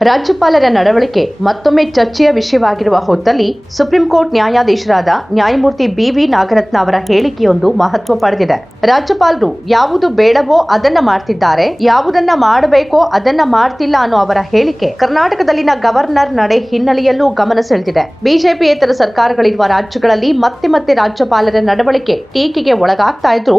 ರಾಜ್ಯಪಾಲರ ನಡವಳಿಕೆ ಮತ್ತೊಮ್ಮೆ ಚರ್ಚೆಯ ವಿಷಯವಾಗಿರುವ ಹೊತ್ತಲ್ಲಿ ಸುಪ್ರೀಂ ಕೋರ್ಟ್ ನ್ಯಾಯಾಧೀಶರಾದ ನ್ಯಾಯಮೂರ್ತಿ ಬಿವಿ ನಾಗರತ್ನ ಅವರ ಹೇಳಿಕೆಯೊಂದು ಮಹತ್ವ ಪಡೆದಿದೆ. ರಾಜ್ಯಪಾಲರು ಯಾವುದು ಬೇಡವೋ ಅದನ್ನ ಮಾಡ್ತಿದ್ದಾರೆ, ಯಾವುದನ್ನ ಮಾಡಬೇಕೋ ಅದನ್ನ ಮಾಡ್ತಿಲ್ಲ ಅನ್ನೋ ಅವರ ಹೇಳಿಕೆ ಕರ್ನಾಟಕದಲ್ಲಿನ ಗವರ್ನರ್ ನಡೆ ಹಿನ್ನೆಲೆಯಲ್ಲೂ ಗಮನ ಸೆಳೆದಿದೆ. ಬಿಜೆಪಿಯೇತರ ಸರ್ಕಾರಗಳಿರುವ ರಾಜ್ಯಗಳಲ್ಲಿ ಮತ್ತೆ ಮತ್ತೆ ರಾಜ್ಯಪಾಲರ ನಡವಳಿಕೆ ಟೀಕೆಗೆ ಒಳಗಾಗ್ತಾ ಇದ್ರೂ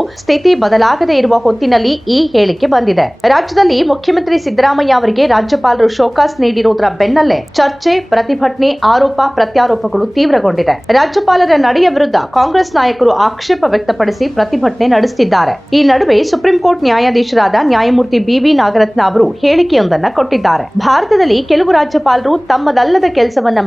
ಸ್ಥಿತಿ ಬದಲಾಗದೇ ಇರುವ ಹೊತ್ತಿನಲ್ಲಿ ಈ ಹೇಳಿಕೆ ಬಂದಿದೆ. ರಾಜ್ಯದಲ್ಲಿ ಮುಖ್ಯಮಂತ್ರಿ ಸಿದ್ದರಾಮಯ್ಯ ಅವರಿಗೆ ರಾಜ್ಯಪಾಲರು ಶೋಕಾಸ್ ನೀಡಿರುವುದರ ಬೆನ್ನಲ್ಲೇ ಚರ್ಚೆ, ಪ್ರತಿಭಟನೆ, ಆರೋಪ, ಪ್ರತ್ಯಾರೋಪಗಳು ತೀವ್ರಗೊಂಡಿದೆ. ರಾಜ್ಯಪಾಲರ ನಡೆಯ ವಿರುದ್ಧ ಕಾಂಗ್ರೆಸ್ ನಾಯಕರು ಆಕ್ಷೇಪ ವ್ಯಕ್ತಪಡಿಸಿ ಪ್ರತಿಭಟನೆ ನಡೆಸುತ್ತಿದ್ದಾರೆ. ಈ ನಡುವೆ ಸುಪ್ರೀಂ ಕೋರ್ಟ್ ನ್ಯಾಯಾಧೀಶರಾದ ನ್ಯಾಯಮೂರ್ತಿ ಬಿವಿ ನಾಗರತ್ನ ಅವರು ಹೇಳಿಕೆಯೊಂದನ್ನ ಕೊಟ್ಟಿದ್ದಾರೆ. ಭಾರತದಲ್ಲಿ ಕೆಲವು ರಾಜ್ಯಪಾಲರು ತಮ್ಮದಲ್ಲದ ಕೆಲಸವನ್ನ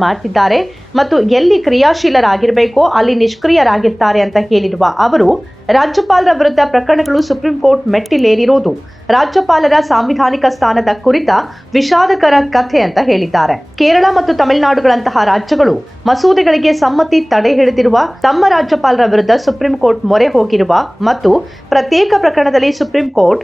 ಮಾಡ್ತಿದ್ದಾರೆ ಮತ್ತು ಎಲ್ಲಿ ಕ್ರಿಯಾಶೀಲರಾಗಿರಬೇಕೋ ಅಲ್ಲಿ ನಿಷ್ಕ್ರಿಯರಾಗಿರ್ತಾರೆ ಅಂತ ಹೇಳಿರುವ ಅವರು ರಾಜ್ಯಪಾಲರ ವಿರುದ್ಧ ಪ್ರಕರಣಗಳು ಸುಪ್ರೀಂ ಕೋರ್ಟ್ ಮೆಟ್ಟಿಲೇರಿರುವುದು. ರಾಜ್ಯಪಾಲರ ಸಾಂವಿಧಾನಿಕ ಸ್ಥಾನದ ಕುರಿತ ವಿಷಾದಕರ ಕಥೆ ಅಂತ ಹೇಳಿದ್ದಾರೆ. ಕೇರಳ ಮತ್ತು ತಮಿಳುನಾಡುಗಳಂತಹ ರಾಜ್ಯಗಳು ಮಸೂದೆಗಳಿಗೆ ಸಮ್ಮತಿ ತಡೆ ಹಿಡಿದಿರುವ ತಮ್ಮ ರಾಜ್ಯಪಾಲರ ವಿರುದ್ಧ ಸುಪ್ರೀಂ ಕೋರ್ಟ್ ಮೊರೆ ಹೋಗಿರುವ ಮತ್ತು ಪ್ರತ್ಯೇಕ ಪ್ರಕರಣದಲ್ಲಿ ಸುಪ್ರೀಂ ಕೋರ್ಟ್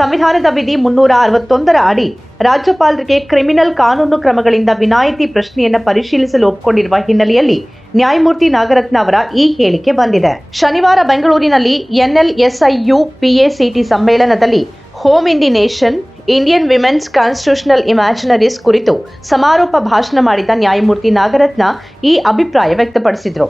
ಸಂವಿಧಾನದ ವಿಧಿ ಮುನ್ನೂರ ಅರವತ್ತೊಂದರ ಅಡಿ ರಾಜ್ಯಪಾಲರಿಗೆ ಕ್ರಿಮಿನಲ್ ಕಾನೂನು ಕ್ರಮಗಳಿಂದ ವಿನಾಯಿತಿ ಪ್ರಶ್ನೆಯನ್ನು ಪರಿಶೀಲಿಸಲು ಒಪ್ಪಿಕೊಂಡಿರುವ ಹಿನ್ನೆಲೆಯಲ್ಲಿ ನ್ಯಾಯಮೂರ್ತಿ ನಾಗರತ್ನ ಅವರ ಈ ಹೇಳಿಕೆ ಬಂದಿದೆ. ಶನಿವಾರ ಬೆಂಗಳೂರಿನಲ್ಲಿ ಎನ್ಎಲ್ಎಸ್ಐಯು ಪಿಎಸಿಟಿ ಸಮ್ಮೇಳನದಲ್ಲಿ home in the nation Indian women's constitutional imaginaries ಕುರಿತು ಸಮಾರೋಪ ಭಾಷಣ ಮಾಡಿದ ನ್ಯಾಯಮೂರ್ತಿ ನಾಗರತ್ನ ಈ ಅಭಿಪ್ರಾಯ ವ್ಯಕ್ತಪಡಿಸಿದರು.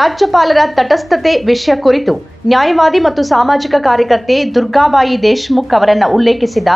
ರಾಜ್ಯಪಾಲರ ತಟಸ್ಥತೆ ವಿಷಯ ಕುರಿತು ನ್ಯಾಯವಾದಿ ಮತ್ತು ಸಾಮಾಜಿಕ ಕಾರ್ಯಕರ್ತೆ ದುರ್ಗಾಬಾಯಿ ದೇಶ್ಮುಖ್ ಅವರನ್ನು ಉಲ್ಲೇಖಿಸಿದ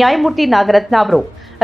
ನ್ಯಾಯಮೂರ್ತಿ ನಾಗರತ್ನ ಅವರು,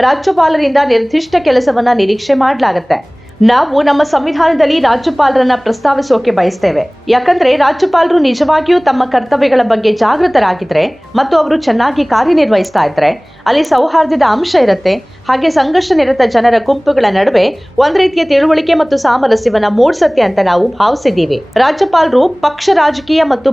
ರಾಜ್ಯಪಾಲರಿಂದ ನಿರ್ದಿಷ್ಟ ಕೆಲಸವನ್ನು ನಿರೀಕ್ಷೆ ಮಾಡಲಾಗುತ್ತೆ. ನಾವು ನಮ್ಮ ಸಂವಿಧಾನದಲ್ಲಿ ರಾಜ್ಯಪಾಲರನ್ನ ಪ್ರಸ್ತಾವಿಸೋಕೆ ಬಯಸ್ತೇವೆ. ಯಾಕಂದ್ರೆ ರಾಜ್ಯಪಾಲರು ನಿಜವಾಗಿಯೂ ತಮ್ಮ ಕರ್ತವ್ಯಗಳ ಬಗ್ಗೆ ಜಾಗೃತರಾಗಿದ್ರೆ ಮತ್ತು ಅವರು ಚೆನ್ನಾಗಿ ಕಾರ್ಯನಿರ್ವಹಿಸ್ತಾ ಇದ್ರೆ ಅಲ್ಲಿ ಸೌಹಾರ್ದದ ಅಂಶ ಇರುತ್ತೆ. ಹಾಗೆ ಸಂಘರ್ಷ ನಿರತ ಜನರ ಗುಂಪುಗಳ ನಡುವೆ ಒಂದ್ ರೀತಿಯ ತಿಳುವಳಿಕೆ ಮತ್ತು ಸಾಮರಸ್ಯವನ್ನ ಮೂಡಿಸತ್ತೆ ಅಂತ ನಾವು ಭಾವಿಸಿದ್ದೀವಿ. ರಾಜ್ಯಪಾಲರು ಪಕ್ಷ ರಾಜಕೀಯ ಮತ್ತು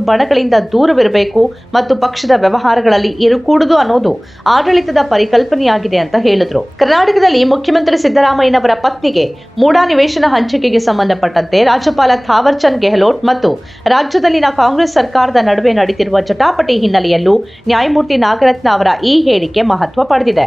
ಬಣಗಳಿಂದ ದೂರವಿರಬೇಕು ಮತ್ತು ಪಕ್ಷದ ವ್ಯವಹಾರಗಳಲ್ಲಿ ಇರಕೂಡುದು ಅನ್ನೋದು ಆಡಳಿತದ ಪರಿಕಲ್ಪನೆಯಾಗಿದೆ ಅಂತ ಹೇಳಿದ್ರು. ಕರ್ನಾಟಕದಲ್ಲಿ ಮುಖ್ಯಮಂತ್ರಿ ಸಿದ್ದರಾಮಯ್ಯನವರ ಪತ್ನಿಗೆ ಮೂಡಾ ನಿವೇಶನ ಹಂಚಿಕೆಗೆ ಸಂಬಂಧಪಟ್ಟಂತೆ ರಾಜ್ಯಪಾಲ ಥಾವರ್ಚಂದ್ ಗೆಹ್ಲೋಟ್ ಮತ್ತು ರಾಜ್ಯದಲ್ಲಿನ ಕಾಂಗ್ರೆಸ್ ಸರ್ಕಾರದ ನಡುವೆ ನಡೆದಿರುವ ಜಟಾಪಟಿ ಹಿನ್ನೆಲೆಯಲ್ಲೂ ನ್ಯಾಯಮೂರ್ತಿ ನಾಗರತ್ನ ಅವರ ಈ ಹೇಳಿಕೆ ಮಹತ್ವ ಪಡೆದಿದೆ.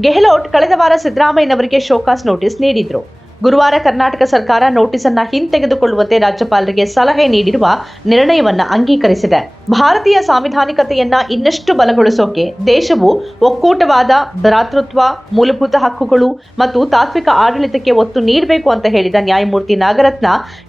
ಗೆಹ್ಲೋಟ್ ಕಳೆದ ವಾರ ಸಿದ್ದರಾಮಯ್ಯನವರಿಗೆ ಶೋಕಾಸ್ ನೋಟಿಸ್ ನೀಡಿದ್ರು. ಗುರುವಾರ ಕರ್ನಾಟಕ ಸರ್ಕಾರ ನೋಟಿಸ್ ಅನ್ನ ಹಿಂತೆಗೆದುಕೊಳ್ಳುವಂತೆ ರಾಜ್ಯಪಾಲರಿಗೆ ಸಲಹೆ ನೀಡಿರುವ ನಿರ್ಣಯವನ್ನ ಅಂಗೀಕರಿಸಿದೆ. ಭಾರತೀಯ ಸಾಂವಿಧಾನಿಕತೆಯನ್ನ ಇನ್ನಷ್ಟು ಬಲಗೊಳಿಸೋಕೆ ದೇಶವು ಒಕ್ಕೂಟವಾದ, ಭ್ರಾತೃತ್ವ, ಮೂಲಭೂತ ಹಕ್ಕುಗಳು ಮತ್ತು ತಾತ್ವಿಕ ಆಡಳಿತಕ್ಕೆ ಒತ್ತು ನೀಡಬೇಕು ಅಂತ ಹೇಳಿದ ನ್ಯಾಯಮೂರ್ತಿ ನಾಗರತ್ನ,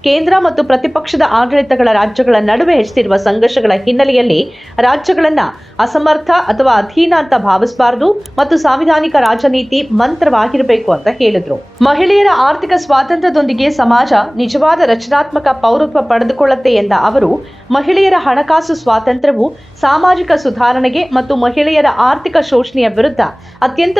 ಕೇಂದ್ರ ಮತ್ತು ಪ್ರತಿಪಕ್ಷದ ಆಡಳಿತಗಳ ರಾಜ್ಯಗಳ ನಡುವೆ ಹೆಚ್ಚುತ್ತಿರುವ ಸಂಘರ್ಷಗಳ ಹಿನ್ನೆಲೆಯಲ್ಲಿ ರಾಜ್ಯಗಳನ್ನ ಅಸಮರ್ಥ ಅಥವಾ ಅಧೀನ ಅಂತ ಭಾವಿಸಬಾರದು ಮತ್ತು ಸಾಂವಿಧಾನಿಕ ರಾಜನೀತಿ ಮಂತ್ರವಾಗಿರಬೇಕು ಅಂತ ಹೇಳಿದ್ರು. ಮಹಿಳೆಯರ ಆರ್ಥಿಕ ಸ್ವಾತಂತ್ರ್ಯದೊಂದಿಗೆ ಸಮಾಜ ನಿಜವಾದ ರಚನಾತ್ಮಕ ಪೌರತ್ವ ಪಡೆದುಕೊಳ್ಳುತ್ತೆ ಎಂದ ಅವರು, ಮಹಿಳೆಯರ ಹಣಕಾಸು ಸ್ವಾತಂತ್ರ್ಯವು ಸಾಮಾಜಿಕ ಸುಧಾರಣೆಗೆ ಮತ್ತು ಮಹಿಳೆಯರ ಆರ್ಥಿಕ ಶೋಷಣೆಯ ವಿರುದ್ಧ ಅತ್ಯಂತ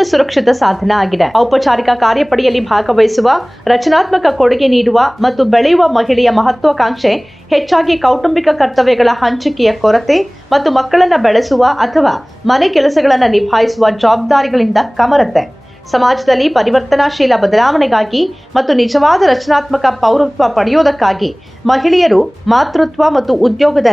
ಸುರಕ್ಷಿತ ಸಾಧನ ಆಗಿದೆ. ಔಪಚಾರಿಕ ಕಾರ್ಯಪಡೆಯಲ್ಲಿ ಭಾಗವಹಿಸುವ, ರಚನಾತ್ಮಕ ಕೊಡುಗೆ ನೀಡುವ ಮತ್ತು ಬೆಳೆಯುವ ಮಹಿಳೆಯ ಮಹತ್ವಾಕಾಂಕ್ಷೆ ಹೆಚ್ಚಾಗಿ ಕೌಟುಂಬಿಕ ಕರ್ತವ್ಯಗಳ ಹಂಚಿಕೆಯ ಕೊರತೆ ಮತ್ತು ಮಕ್ಕಳನ್ನು ಬೆಳೆಸುವ ಅಥವಾ ಮನೆ ಕೆಲಸಗಳನ್ನು ನಿಭಾಯಿಸುವ ಜವಾಬ್ದಾರಿಗಳಿಂದ ಕಮರತ್ತೆ. ಸಮಾಜದಲ್ಲಿ ಪರಿವರ್ತನಾಶೀಲ ಬದಲಾವಣೆಗಾಗಿ ಮತ್ತು ನಿಜವಾದ ರಚನಾತ್ಮಕ ಪೌರತ್ವ ಪಡೆಯೋದಕ್ಕಾಗಿ ಮಹಿಳೆಯರು ಮಾತೃತ್ವ ಮತ್ತು ಉದ್ಯೋಗದ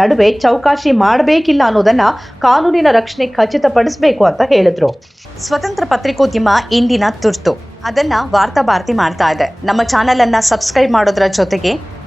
ನಡುವೆ ಚೌಕಾಶಿ ಮಾಡಬೇಕಿಲ್ಲ ಅನ್ನೋದನ್ನ ಕಾನೂನಿನ ರಕ್ಷಣೆ ಖಚಿತಪಡಿಸಬೇಕು ಅಂತ ಹೇಳಿದ್ರು. ಸ್ವತಂತ್ರ ಪತ್ರಿಕೋದ್ಯಮ ಇಂದಿನ ತುರ್ತು. ಅದನ್ನ ವಾರ್ತಾ ಭಾರತಿ ಮಾಡ್ತಾ ಇದೆ. ನಮ್ಮ ಚಾನೆಲ್ ಅನ್ನ ಸಬ್ಸ್ಕ್ರೈಬ್ ಮಾಡೋದ್ರ ಜೊತೆಗೆ